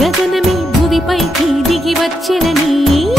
గగనమే భువిపైకి దిగి వచ్చిన నీ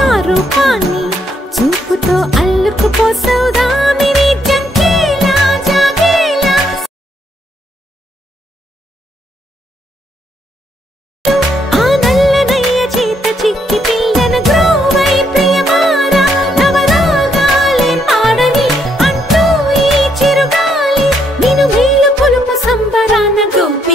ఆ రూపాన్ని చూపుతో అల్లుకుపోసౌదా